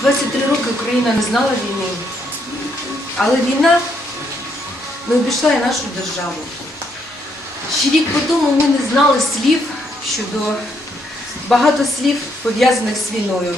23 роки Україна не знала війни, але війна не обійшла і нашу державу. Ще рік по тому ми не знали слів щодо багато слів пов'язаних з війною.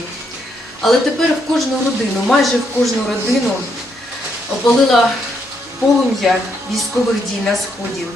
Але тепер в кожну родину, майже в кожну родину опалила полум'я військових дій на сході.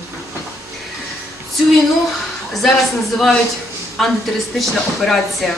Цю війну зараз називають антитерористична операція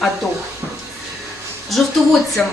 АТО. Жовтоводцям,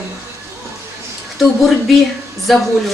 хто в боротьбі за волю,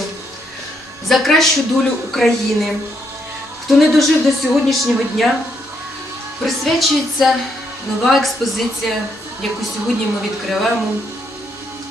за кращу долю України, хто не дожив до сьогоднішнього дня, присвячується нова експозиція, яку сьогодні ми відкриваємо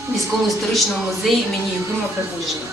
в військово-історичному музеї імені Євгена Пригожина.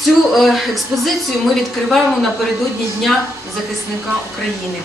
Цю е, експозицію ми відкриваємо напередодні Дня захисника України.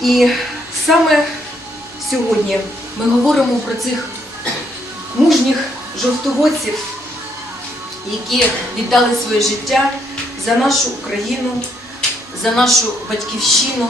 І саме сьогодні ми говоримо про цих мужніх жовтоводців, які віддали своє життя за нашу Україну, за нашу батьківщину,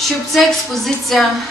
щоб ця експозиція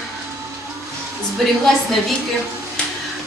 зберіглась навіки,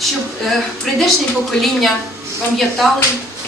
щоб е, прийдешні покоління пам'ятали,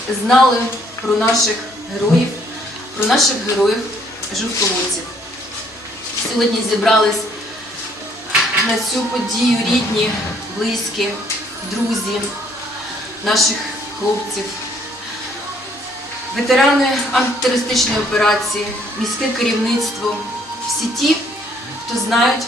знали про наших героїв, про наших героїв жовтоводців. Сьогодні зібрались на цю подію рідні, близькі, друзі наших хлопців, ветерани антитерористичної операції, міське керівництво, всі ті, хто знають,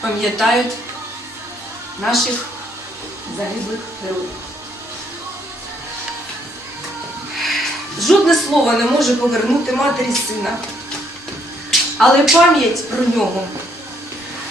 пам'ятають наших загиблих героїв. Жодне слово не може повернути матері сина, але пам'ять про нього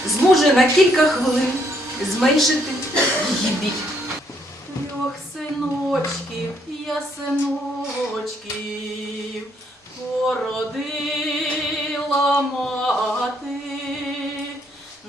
зможе на кілька хвилин зменшити її біль. Трьох синочків, я синочків, породила мати,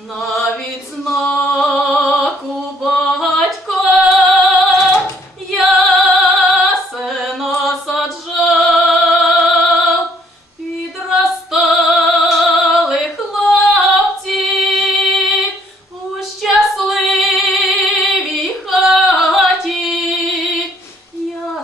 навіть знаку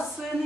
Ясен,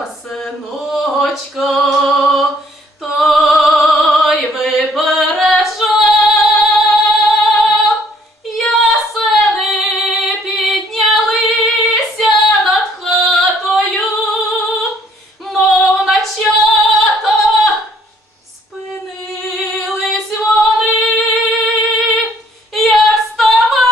ясеночка,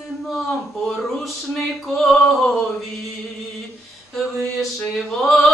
синам порушникові. Вишивала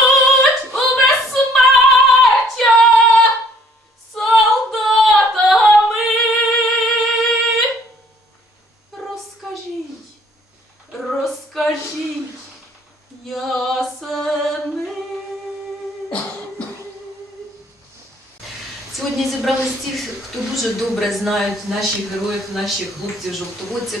Сьогодні зібрались ті, хто дуже добре знають наших героїв, наших хлопців-жовтоводців.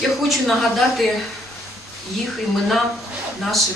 Я хочу нагадати їх імена нашим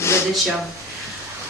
глядачам.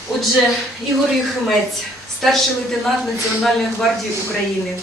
Отже, Ігор Юхимець, старший лейтенант Національної гвардії України,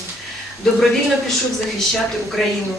добровільно пішов захищати Україну,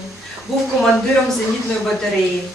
був командиром зенітної батареї.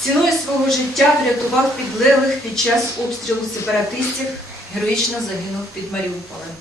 Ціною свого життя врятував підлеглих під час обстрілу сепаратистів, героїчно загинув під Маріуполем.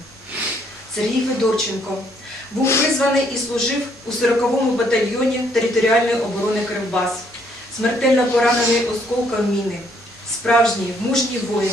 Сергій Федорченко. Був призваний і служив у 40-му батальйоні територіальної оборони Кривбас, смертельно поранений осколком міни. Справжній мужній воїн.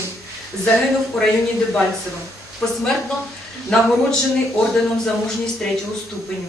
Загинув у районі Дебальцево, посмертно нагороджений орденом за мужність третього ступеню.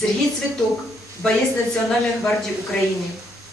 Сергій Цвіток, боєць Національної гвардії України,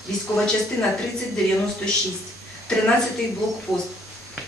військова частина 3096, 13-й блокпост.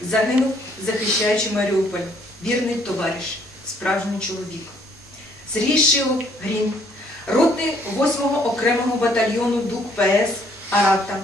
Загинув, захищаючи Маріуполь, вірний товариш, справжній чоловік. Сергій Шилов, Грім, ротний 8-го окремого батальйону ДУК ПС Арата,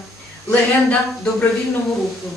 легенда добровільного руху,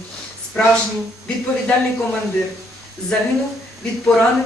справжній відповідальний командир. Загинув від поранень,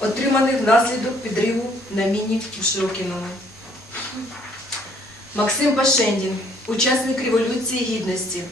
отриманих внаслідок підриву на міні у Широкіному. Максим Пашендін, учасник Революції Гідності.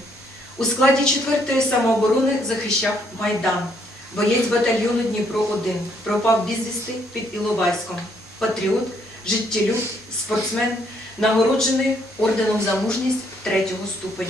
У складі 4-ї самооборони захищав Майдан. Боєць батальйону Дніпро-1 пропав безвісти під Іловайськом. Патріот, життєлюб, спортсмен, нагороджений орденом за мужність третього ступеню.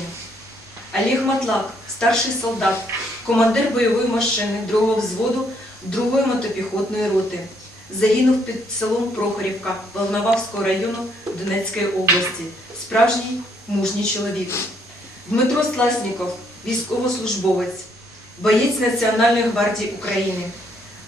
Олег Матлак, старший солдат, командир бойової машини 2-го взводу 2-ї мотопіхотної роти. Загинув під селом Прохорівка Волновавського району Донецької області. Справжній мужній чоловік. Дмитро Сласніков, військовослужбовець, боєць Національної гвардії України.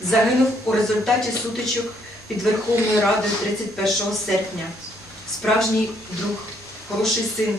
Загинув у результаті сутичок під Верховною Радою 31 серпня. Справжній друг, хороший син,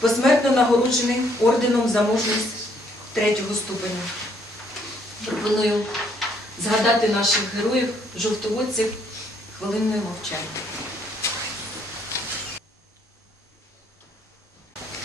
посмертно нагороджений орденом за мужність третього ступеня. Пропоную згадати наших героїв, жовтоводців хвилинною мовчання.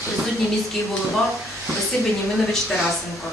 Присутній міський голова Василь Беніминович Тарасенко.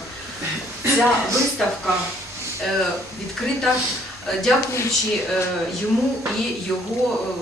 Ця виставка е, відкрита, е, дякуючи е, йому і його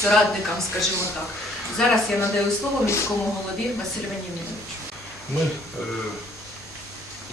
соратникам, скажімо так. Зараз я надаю слово міському голові Василю Беніміновичу. Ми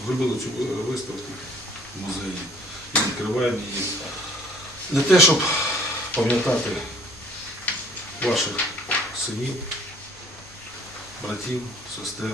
зробили цю виставку в музеї і відкриваємо її не те, щоб пам'ятати ваших синів, братів, сестер,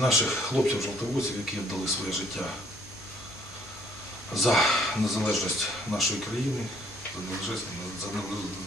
наших хлопців-жовтоводців, які віддали своє життя за незалежність нашої країни, за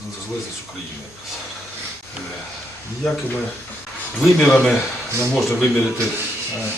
незалежність, України. Е, Ніякими вимірами не можна виміряти е,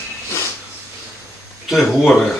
те горе,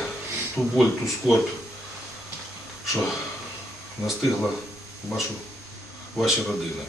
ту боль, ту скорбь, що настигла вашу, ваші родини.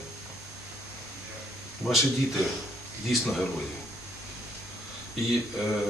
Ваші діти дійсно герої. І е,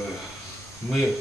ми,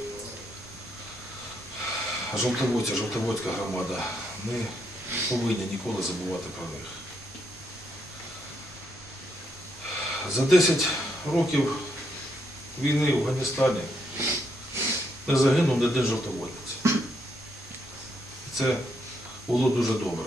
жовтоводця, жовтоводська громада, не повинні ніколи забувати про них. За 10 років війни в Афганістані не загинув ні один жовтоводець. Це було дуже добре.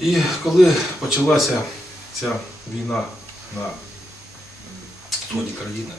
І коли почалася ця війна на сході країни,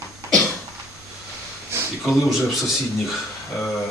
і коли вже в сусідніх е,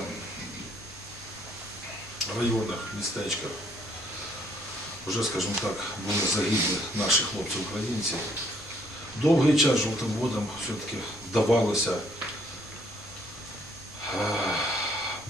районах, містечках вже, скажімо так, були загиблі наші хлопці-українці. Довгий час жовтоводам все-таки вдавалося е,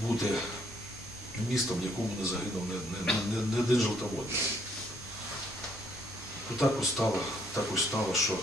бути містом, в якому не загинув ні, ні, ні, ні один жовтоводець. Ну, так ось стало, так ось стало, що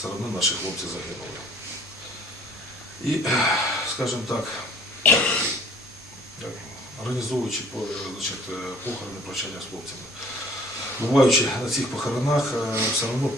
все одно наші хлопці загинули. І, скажімо так, організовуючи е, похорони прощання з хлопцями. Буваючи на цих похоронах, е, все одно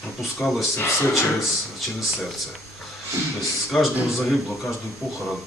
пропускалося все через, через серце. Тобто з кожного загиблого, кожний похорон,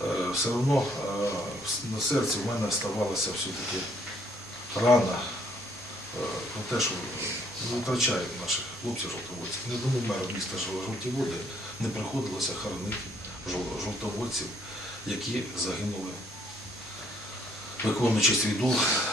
е, все одно на серці в мене ставалася все-таки рана про те, що втрачаємо наших хлопців жовтоводців. Не одному меру міста Жов- Жовті Води не приходилося хоронити жов- жовтоводців, які загинули, виконуючи свій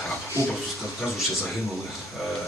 а попросту кажучи, загинули е,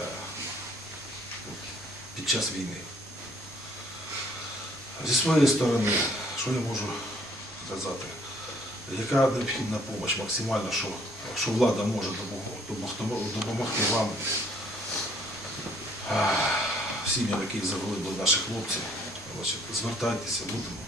під час війни. Зі своєї сторони, що я можу сказати? Яка необхідна допомога максимально, що, що влада може допомогти, вам, сім'ям, які загинули наших хлопців, значить, звертайтеся, будемо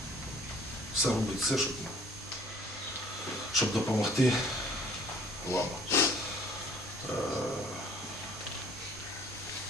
все робити, все, щоб, щоб допомогти вам. Е,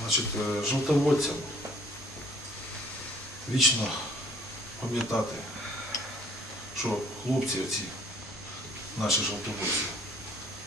Значить, е, жовтоводцям вічно пам'ятати, що хлопці оці, наші жовтоводці,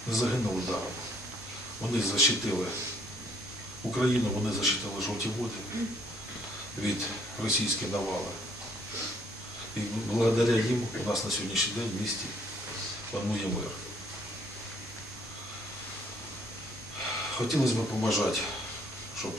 не загинули даром. Вони защитили Україну, вони защитили жовті води від російської навали. І благодаря їм у нас на сьогоднішній день в місті панує мир. Хотілося б побажати, щоб,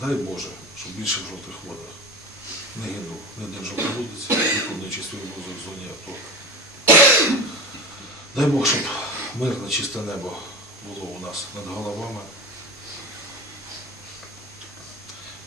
дай Боже, щоб більше в жовтих водах не гинув ні один жовтоводець, виконуючи свій обов'язок в зоні АТО. Дай Бог, щоб мирне чисте небо було у нас над головами.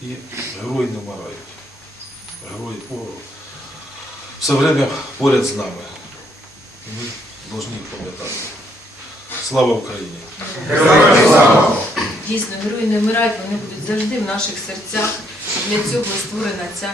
І герої не вмирають. Герої все время поряд з нами. І ми повинні їх пам'ятати. Слава Україні! Дійсно, герої не вмирають, вони будуть завжди в наших серцях. Для цього створена ця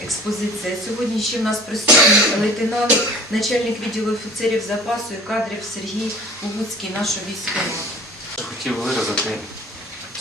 експозиція. Сьогодні ще в нас присутній лейтенант, начальник відділу офіцерів запасу і кадрів Сергій Угуцький, нашого військового. Хотів виразити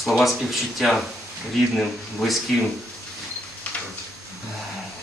слова співчуття рідним, близьким.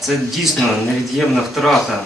Це дійсно невід'ємна втрата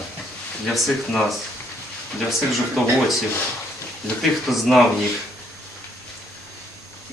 для всіх нас, для всіх жовтоводців, для тих, хто знав їх.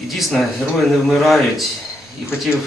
І дійсно герої не вмирають. І хотів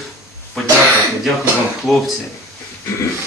подякувати, дякую вам, хлопці,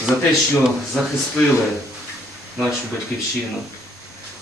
за те, що захистили нашу батьківщину,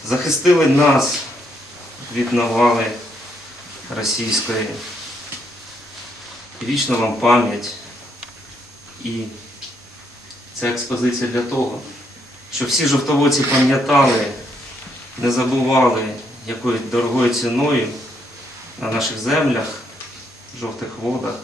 захистили нас від навали російської. Вічна вам пам'ять. І ця експозиція для того, щоб всі жовтоводці пам'ятали, не забували, якою дорогою ціною на наших землях, жовтих водах,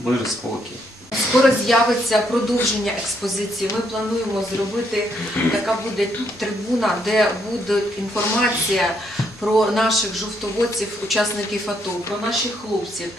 мир і спокій. Скоро з'явиться продовження експозиції. Ми плануємо зробити така буде трибуна, де буде інформація про наших жовтоводців, учасників АТО, про наших хлопців,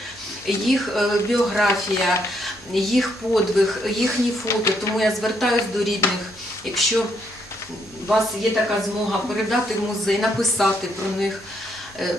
їх е, біографія, їх подвиг, їхні фото. Тому я звертаюсь до рідних, якщо у вас є така змога передати в музей, написати про них. е,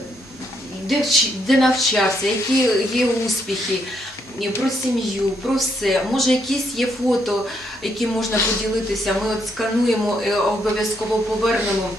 Де, де навчався, які є успіхи, про сім'ю, про все. Може, якісь є фото, які можна поділитися. Ми от скануємо, е, обов'язково повернемо.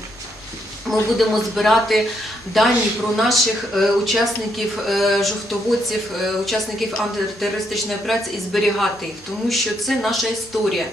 Ми будемо збирати дані про наших е, учасників е, жовтоводців, е, учасників антитерористичної операції і зберігати їх, тому що це наша історія.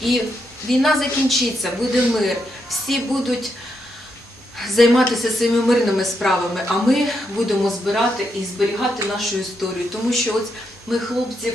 І війна закінчиться, буде мир, всі будуть займатися своїми мирними справами, а ми будемо збирати і зберігати нашу історію. Тому що ось ми хлопців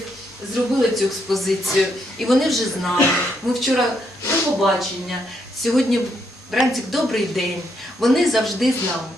зробили цю експозицію, і вони вже знали. Ми вчора до побачення, сьогодні Бранцик, добрий день. Вони завжди з нами.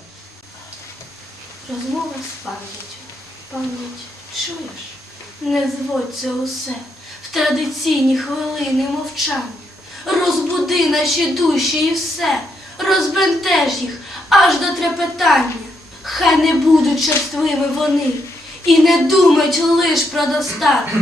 Розмова з пам'яттю. Пам'ять, чуєш? Не зводь це усе в традиційні хвилини мовчання. Розбуди наші душі і все, розбентеж їх аж до трепетання. Хай не будуть черствими вони і не думають лиш про достаток.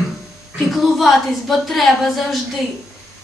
Піклуватись, бо треба завжди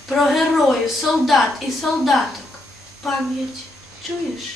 про героїв, солдат і солдаток. Пам'ять, чуєш?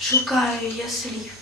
Шукаю я слів.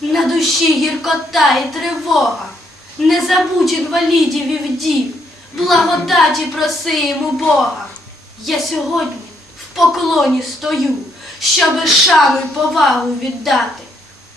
На душі гіркота і тривога. Не забудь інвалідів і вдів, благодаті просимо Бога. Я сьогодні в поклоні стою, щоби шану й повагу віддати.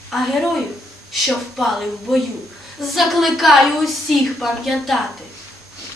А героїв, що впали в бою, закликаю усіх пам'ятати.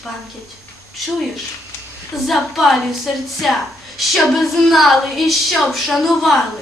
Пам'ять, чуєш? Запалю серця, щоби знали і щоб шанували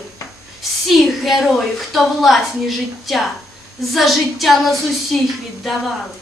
всіх героїв, хто власні життя за життя нас усіх віддавали.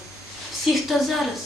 Всі, хто зараз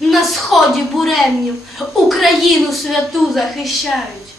на сході буремнів Україну святу захищають.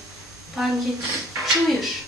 Пам'ять, чуєш?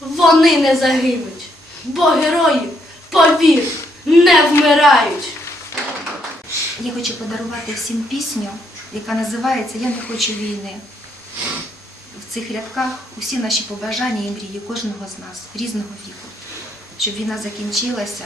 Вони не загинуть, бо герої, повір, не вмирають. Я хочу подарувати всім пісню, яка називається Я не хочу війни. В цих рядках усі наші побажання і мрії кожного з нас різного віку. Щоб війна закінчилася,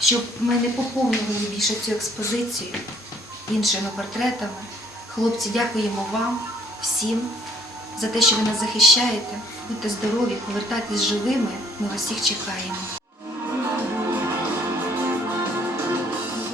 щоб ми не поповнювали більше цю експозицію іншими портретами. Хлопці, дякуємо вам всім за те, що ви нас захищаєте. Будьте здорові, повертайтесь живими. Ми вас всіх чекаємо.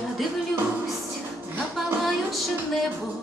Я дивлюсь на палаюче небо,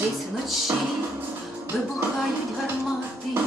десь вночі вибухають гармати,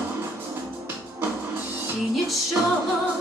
і нічого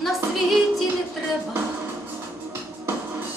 на світі не треба,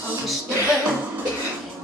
а лиш тебе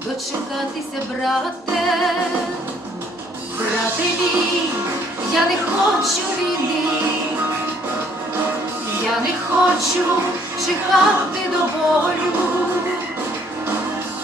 дочекатися, брате, брате мій, я не хочу війни. Я не хочу чекати до болю,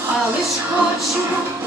а лиш хочу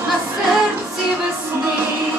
на серці весни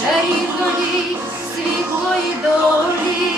чарівної світлої долі.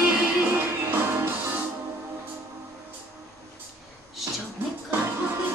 Щоб не капали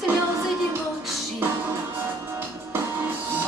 сльози дівочі,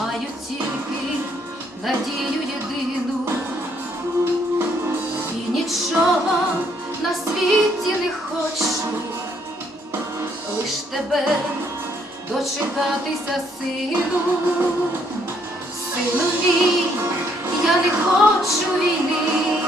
маю тільки надію єдину. І нічого на світі не хочу, лиш тебе дочекатися сину, сину мій, я не хочу війни,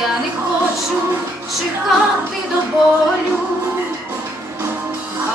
я не хочу чекати до болю,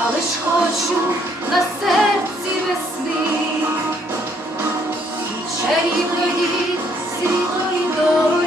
але ж хочу на серці весни. І чарівної світлої долі.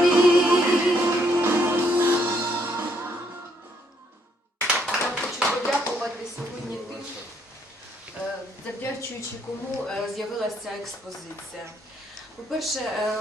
Завдячуючи кому е, з'явилася ця експозиція. По-перше, е,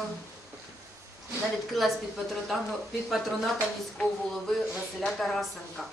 вона відкрилась під патронатом, під патронатом міського голови Василя Тарасенка.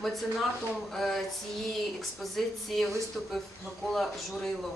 Меценатом е, цієї експозиції виступив Микола Журило.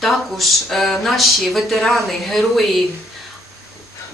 Також е, наші ветерани, герої,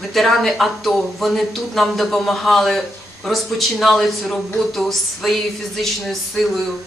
ветерани АТО, вони тут нам допомагали, розпочинали цю роботу своєю фізичною силою.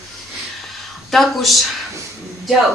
Також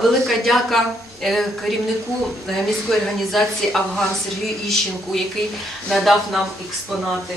велика дяка е, керівнику е, міської організації Афган Сергію Іщенку, який надав нам експонати.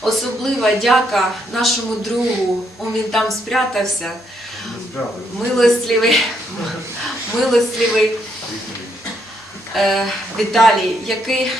Особлива дяка нашому другу, він там спрятався, милостливий, милостливий е, Віталій, який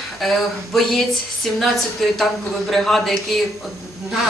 боєць 17-ї танкової бригади, який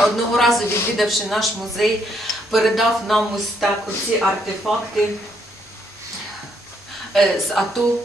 одного разу відвідавши наш музей, передав нам ось так оці артефакти е, з АТО,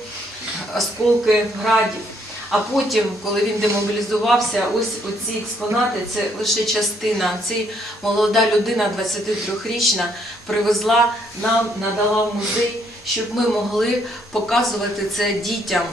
осколки градів. А потім, коли він демобілізувався, ось оці експонати це лише частина. Ця молода людина, 23-річна, привезла нам, надала в музей, щоб ми могли показувати це дітям,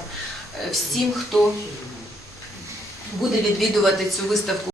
е, всім, хто буде відвідувати цю виставку.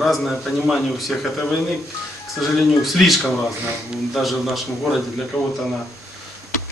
Разное понимание у всех этой войны, к сожалению, слишком разное. Даже в нашем городе для кого-то она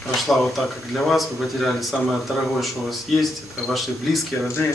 прошла вот так, как для вас. Вы потеряли самое дорогое, что у вас есть. Это ваши близкие, родные.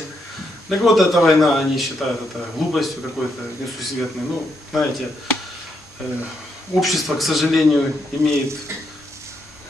Для кого-то эта война, они считают это глупостью какой-то несусветной. Ну, знаете, э, общество, к сожалению, имеет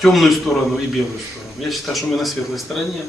темную сторону и белую сторону. Я считаю, что мы на светлой стороне.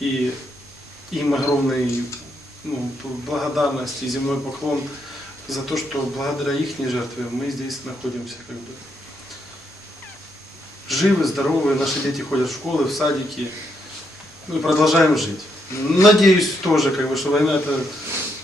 И им огромный ну, благодарность и земной поклон за то, что благодаря их жертве мы здесь находимся как бы живы, здоровы, наши дети ходят в школы, в садики, ну и продолжаем жить. Надеюсь тоже, как бы, что война это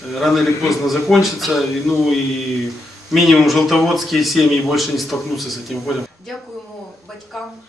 э, рано или поздно закончится, и, ну и минимум желтоводские семьи больше не столкнутся с этим горем. Дякуємо батькам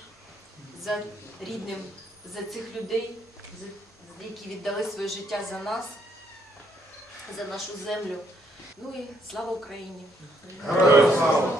за рідним, за цих людей, за- які віддали своє життя за нас, за нашу землю. Ну і слава Україні! Героям слава!